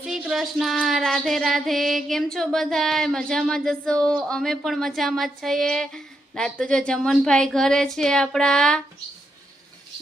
શ્રી કૃષ્ણ, રાધે રાધે. કેમ છો બધા મજામાં જશો? અમે પણ મજામાં જ છીએ. આજ તો જો જમનભાઈ ઘરે છે આપણા.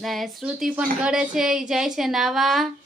ને શ્રુતિ પણ ઘરે છે એ જાય છે નાવા.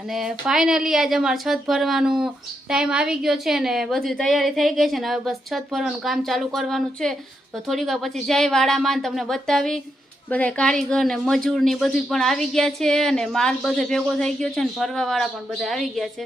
અને ફાઇનલી આજે અમારે છત ભરવાનું ટાઈમ આવી ગયો છે ને બધી તૈયારી થઈ ગઈ છે ને હવે બસ છત ભરવાનું કામ ચાલુ કરવાનું છે. તો થોડીક વાર પછી જાય વાડામાં તમને બતાવી. બધા કારીગર ને મજૂર ને બધું પણ આવી ગયા છે અને માલ બધો ભેગો થઈ ગયો છે ને ફરવાવાળા પણ બધા આવી ગયા છે.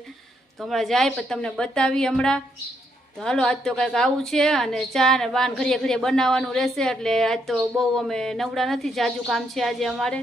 તો હમણાં જાય પણ તમને બતાવી હમણાં. તો હાલો, આજ તો કંઈક આવું છે અને ચા ને બાન ઘડીએ ઘડીએ બનાવવાનું રહેશે એટલે આજ તો બહુ અમે નવડા નથી, જાજુ કામ છે આજે અમારે.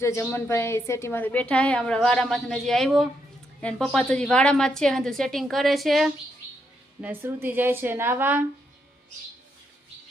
જો જમનભાઈ સેટીમાંથી બેઠા છે હમણાં વાડામાંથી હજી આવ્યો. ને પપ્પા તો હજી વાડામાં જ છે હજુ સેટિંગ કરે છે. ને શ્રુતિ જાય છે નાવા.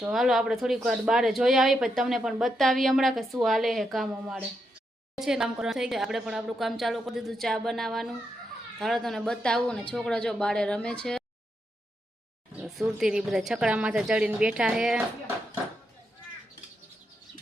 તો હાલો, આપણે થોડીક વાર બારે જોઈ આવી પછી તમને પણ બતાવી હમણાં કે શું હાલે છે કામ અમારે. છે કામ કરવાનું થઈ ગયા. આપણે પણ આપણું કામ ચાલુ કરી દીધું, ચા બનાવવાનું. હાલો, તમને બતાવું ને છોકરા જો બારે રમે છે. સુરતીની બધા છકડા માથે ચડીને બેઠા છે.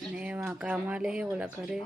અને એમાં કામ હાલે છે ઓલા ઘરે.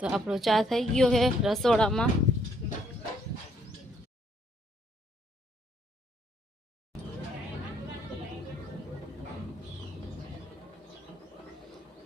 તો આપણો ચા થઈ ગયો છે રસોડામાં.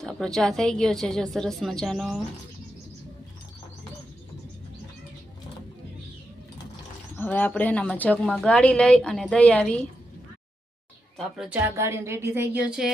તો આપણો ચા થઈ ગયો છે, જો સરસ મજાનો. હવે આપણે એનામાં જગમાં ગાળી લઈ અને દહીં આવી. તો આપણો ચા ગાળીને રેડી થઈ ગયો છે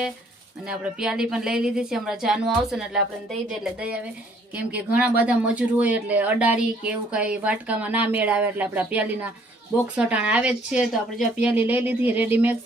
અને આપણે પ્યાલી પણ લઈ લીધી છે. હમણાં જાનું આવશે ને એટલે આપણે દઈ દે એટલે દઈ આવે. કેમ કે ઘણા બધા મજૂર હોય એટલે અડાડી કે એવું કાંઈ વાટકામાં ના મેળ આવે એટલે આપણા પ્યાલીના બોક્સ અટાણ આવે જ છે. તો આપણે જો પ્યાલી લઈ લીધી રેડીમેડ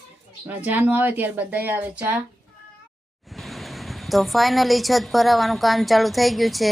જાનું આવે ત્યારબાદ દઈ આવે ચા. તો ફાઇનલી છત ભરાવાનું કામ ચાલુ થઈ ગયું છે.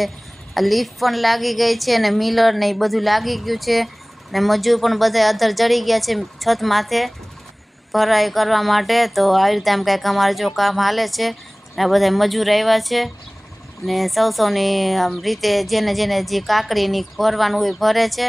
આ લીફ પણ લાગી ગઈ છે અને મિલર ને એ બધું લાગી ગયું છે ને મજૂર પણ બધા અધર ચડી ગયા છે છત માથે ભરાઈ કરવા માટે. તો આવી રીતે આમ કાંઈક અમારે જો કામ હાલે છે ને આ બધા મજૂર આવ્યા છે ને સૌ સૌની આમ રીતે જેને જેને જે કાકડીની ભરવાનું હોય ભરે છે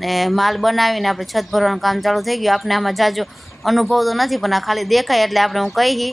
ને માલ બનાવીને આપણે છત ભરવાનું કામ ચાલુ થઈ ગયું. આપણે આમાં જાજો અનુભવ તો નથી પણ આ ખાલી દેખાય એટલે આપણે હું કહી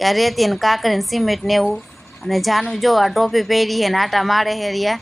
આ રેતી ને કાંકરીને સિમેન્ટ ને એવું. અને જાનું જો આ ટોપી પહેરી હે ને આટા મારે હે રહ્યા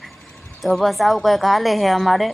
તો બસ આવું કંઈક હાલે છે અમારે.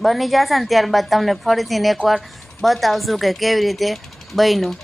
બની જશે ને ત્યારબાદ તમને ફરીથી એકવાર બતાવશું કે કેવી રીતે બન્યું.